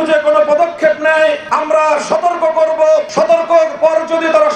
বুঝে কোনো পদক্ষেপ নেয় আমরা সতর্ক করব। সতর্ক পর যদি তারা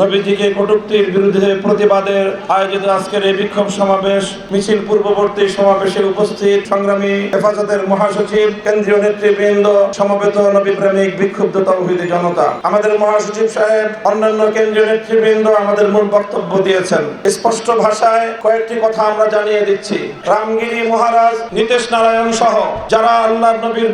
নবীজিকে কটুক্তির বিরুদ্ধে প্রতিবাদের আয়োজিত আজকের এই বিক্ষোভ সমাবেশ, মিছিল পূর্ববর্তী সমাবেশে উপস্থিত সংগ্রামী হেফাজতের মহাসচিব, কেন্দ্রীয় নেতৃবৃন্দ, সমবেত নবী প্রেমিক বিক্ষুব্ধ তৌহিদি জনতা। আমাদের মহাসচিব সাহেব, অন্যান্য কেন্দ্রীয় নেতৃবৃন্দ আমাদের মূল বক্তব্য দিয়েছেন। স্পষ্ট ভাষায় কয়েকটি কথা আমরা জানিয়ে দিচ্ছি। রামগিরি মহারাজ, নীতিশ নারায়ণ সহ যারা আল্লাহ নবীর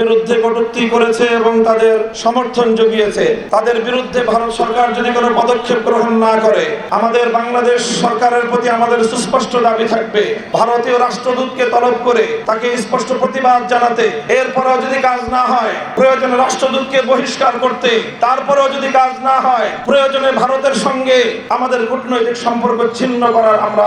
বিরুদ্ধে কটূক্তি করেছে এবং তাদের সমর্থন জুগিয়েছে, তাদের বিরুদ্ধে ভারত সরকার যদি কোনো পদক্ষেপ গ্রহণ না করে, আমাদের বাংলাদেশ সরকারের প্রতি আমাদের সুস্পষ্ট দাবি থাকবে। ভারতীয় রাষ্ট্রদূতকে তলব করে তাকে স্পষ্ট প্রতিবাদ জানাতে। এরপরেও যদি কাজ না হয়, প্রয়োজনে রাষ্ট্রদূতকে বহিষ্কার করতে। তারপরেও যদি কাজ না হয়, প্রয়োজনে ভারতের সঙ্গে আমাদের কূটনৈতিক সম্পর্ক ছিন্ন করার আমরা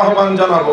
আহ্বান জানাব।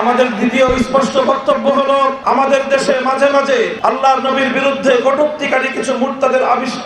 আমাদের দ্বিতীয় স্পষ্ট বক্তব্য হলো আমাদের দেশে মাঝে মাঝে আল্লাহর নবীর বিরুদ্ধে কটুক্তিকারী কিছু মুরতাদের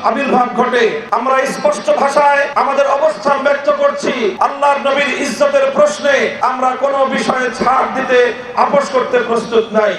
আবির্ভাব ঘটে। আমরা স্পষ্ট ভাষায় আমাদের অবস্থান ব্যক্ত করছি। আল্লাহর নবীর ইজ্জতের প্রশ্নে আমরা কোনো বিষয়ে ছাড় দিতে আপোষ করতে প্রস্তুত নাই।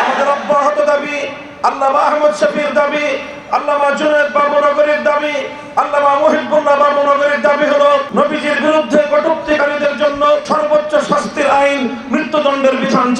আমাদের অব্যাহত দাবি, আল্লামা আহমদ শফির দাবি, আল্লামা জুনেদ বাবু নগরীর দাবি, আল্লামা মুহিবুল্লাহ নগরীর দাবি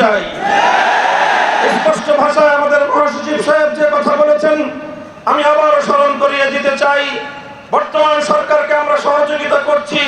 চাই। স্পষ্ট ভাষায় আমাদের মহাসচিব সাহেব যে কথা বলেছেন, আমি আবারও স্মরণ করিয়ে দিতে চাই। বর্তমান সরকারকে আমরা সহযোগিতা করছি,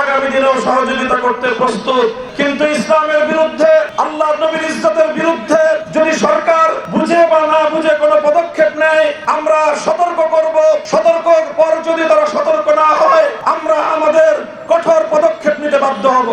আগামী দিনেও সহযোগিতা করতে প্রস্তুত। কিন্তু ইসলামের বিরুদ্ধে, আল্লাহ নবীর ইজ্জতের বিরুদ্ধে যদি সরকার বুঝে বা না বুঝে কোনো পদক্ষেপ নেয়, আমরা সতর্ক করব। সতর্ক পর যদি তারা সতর্ক না হয়, আমরা আমাদের কঠোর পদক্ষেপ নিতে বাধ্য হব।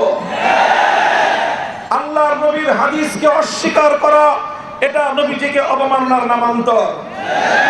আল্লাহর নবীর হাদিসকে অস্বীকার করা, এটা নবীজিকে অবমাননার নামান্তর।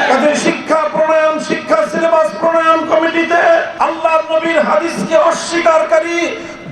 কাজে শিক্ষা প্রণয়ন, শিক্ষা সিলেবাস প্রণয়ন কমিটিতে আল্লাহর নবীর হাদিসকে অস্বীকারী,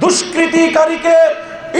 দুষ্কৃতিকারীকে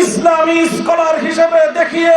ইসলামী স্কলার হিসেবে দেখিয়ে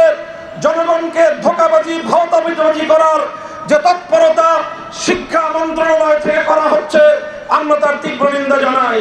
জনগণকে ধোকাবাজি ভাওতাবাজি করার যে তৎপরতা শিক্ষা মন্ত্রণালয় থেকে করা হচ্ছে, আমরা তার তীব্র নিন্দা জানাই।